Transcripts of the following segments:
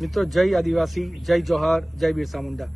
મિત્રો, જય આદિવાસી, જય જોહાર, જય બિરસા મુંડા.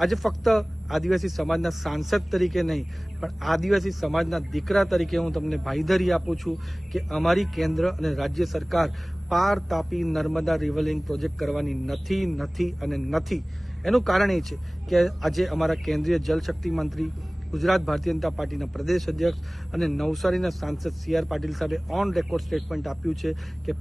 આજે ફક્ત આદિવાસી સમાજના સાંસદ તરીકે નહીં, પણ આદિવાસી સમાજના દીકરા તરીકે હું તમને ભાઈધરી આપું છું કે અમારી કેન્દ્ર અને રાજ્ય સરકાર પાર તાપી નર્મદા રિવલિંગ પ્રોજેક્ટ કરવાની નથી નથી અને નથી. એનું કારણ એ છે કે આજે અમારા કેન્દ્રીય જલશક્તિ મંત્રી ગુજરાત ભારતીય જનતા પાર્ટીના પ્રદેશ અધ્યક્ષ અને નવસારીના સાંસદ સી આર પાટીલ સાહેબે ઓન રેકોર્ડ સ્ટેટમેન્ટ આપ્યું છે કે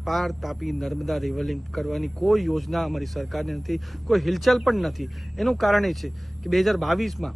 પાર તાપી નર્મદા રિવલિંગ કરવાની કોઈ યોજના અમારી સરકારની નથી, કોઈ હિલચાલ પણ નથી. એનું કારણ એ છે કે બે હજાર બાવીસમાં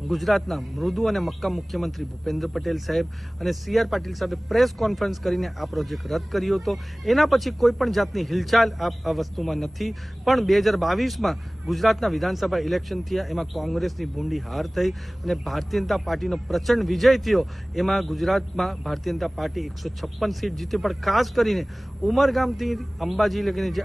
ગુજરાતના મૃદુ અને મક્કમ મુખ્યમંત્રી ભૂપેન્દ્ર પટેલ સાહેબ અને સી આર પાટીલ સાહેબે પ્રેસ કોન્ફરન્સ કરીને આ પ્રોજેક્ટ રદ કર્યો હતો. એના પછી કોઈ પણ જાતની હિલચાલ આ વસ્તુમાં નથી. પણ બે હજાર બાવીસમાં ગુજરાતના વિધાનસભા ઇલેક્શન થયા, એમાં કોંગ્રેસની ભૂંડી હાર થઈ અને ભારતીય જનતા પાર્ટીનો પ્રચંડ વિજય થયો. એમાં ગુજરાતમાં ભારતીય જનતા પાર્ટી એકસો છપ્પન સીટ જીતી, પણ ખાસ કરીને ઉમરગામથી અંબાજી લગીને જે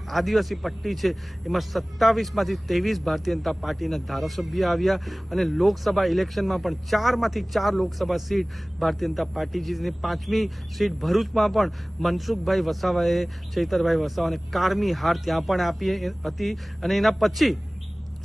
આદિવાસી પટ્ટી છે, એમાં સત્તાવીસમાંથી ત્રેવીસ ભારતીય જનતા પાર્ટીના ધારાસભ્ય આવ્યા અને લોકસભા ઇલેક્શનમાં પણ ચારમાંથી ચાર લોકસભા સીટ ભારતીય જનતા પાર્ટી જીતીને પાંચમી સીટ ભરૂચમાં પણ મનસુખભાઈ વસાવાએ, ચૈતરભાઈ વસાવાને કારમી હાર ત્યાં પણ આપી હતી અને એના પછી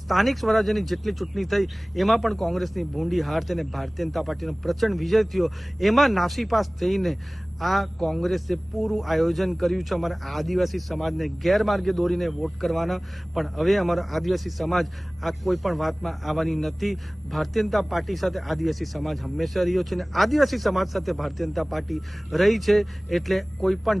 સ્થાનિક સ્વરાજ્યની જેટલી ચૂંટણી થઈ, એમાં પણ કોંગ્રેસની ભૂંડી હાર થઈને ભારતીય જનતા પાર્ટીનો પ્રચંડ વિજય થયો. એમાં નાસીપાસ થઈને આ કોંગ્રેસે પૂરું આયોજન કર્યું છે. અમારા આદિવાસી સમાજને ગેરમાર્ગે દોરીને વોટ કરવાના. પણ હવે અમારો આદિવાસી સમાજ આ કોઈ પણ વાતમાં આવવાની નથી. ભારતીય જનતા પાર્ટી સાથે આદિવાસી સમાજ હંમેશા રહ્યો છે અને આદિવાસી સમાજ સાથે ભારતીય જનતા પાર્ટી રહી છે એટલે કોઈ પણ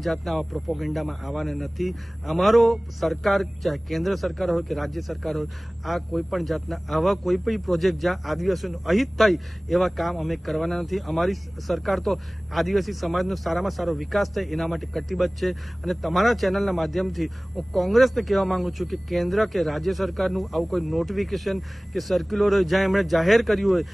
જાતના પ્રોપોગેન્ડામાં આવવાના નથી. અમારો સરકાર, ચાહે કેન્દ્ર સરકાર હોય કે રાજ્ય સરકાર હોય, આ કોઈ પણ જાતના આવા કોઈ પણ પ્રોજેક્ટ જ્યાં આદિવાસીનું અહિત થાય એવા કામ અમે કરવાના નથી. અમારી સરકાર તો આદિવાસી સમાજનો સારામાં સારો વિકાસ થાય, એના માટે કટિબદ્ધ છે. અને તમારા ચેનલના માધ્યમથી હું કોંગ્રેસને કહેવા માંગુ છું કે કેન્દ્ર કે રાજ્ય સરકારનું આવું કોઈ નોટિફિકેશન કે સર્ક્યુલર હોય, જ્યાં એમણે જાહેર કર્યું હોય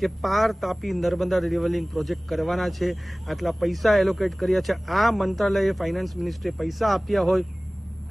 કે પાર તાપી નર્મદા રિવલિંગ પ્રોજેક્ટ કરવાના છે, આટલા પૈસા એલોકેટ કર્યા છે, આ મંત્રાલયે ફાઇનાન્સ મિનિસ્ટ્રીએ પૈસા આપ્યા હોય,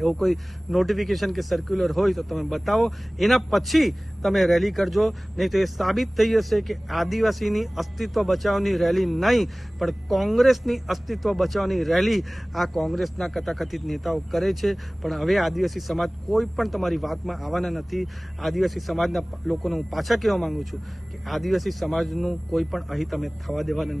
એવું કોઈ નોટિફિકેશન કે સર્ક્યુલર હોય તો તમે બતાવો. એના પછી તમે રેલી કરજો. નહીં તો એ સાબિત થઈ જશે કે આદિવાસીની અસ્તિત્વ બચાવની રેલી નહીં, પણ કોંગ્રેસની અસ્તિત્વ બચાવની રેલી આ કોંગ્રેસના કથાકથિત નેતાઓ કરે છે. પણ હવે આદિવાસી સમાજ કોઈ પણ તમારી વાતમાં આવવાના નથી. આદિવાસી સમાજના લોકોને હું પાછા કહેવા માંગુ છું કે આદિવાસી સમાજનું કોઈ પણ અહીં તમે થવા દેવાના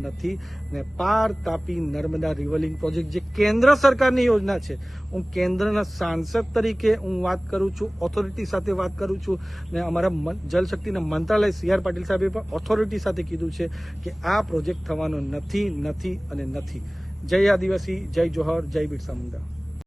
નથી. ને પાર તાપી નર્મદા રિવલિંગ પ્રોજેક્ટ જે કેન્દ્ર સરકારની યોજના છે, હું કેન્દ્રના સાંસદ તરીકે હું વાત કરું છું ઓથોરિટી સાથે વાત કરું છું. ને અમારા મન- જલશક્તિના મંત્રાલય સી આર પાટીલ સાહેબે પણ ઓથોરિટી સાથે કીધું છે કે આ પ્રોજેક્ટ થવાનો નથી નથી અને નથી. જય આદિવાસી, જય જોહર, જય બિરસા મુંડા.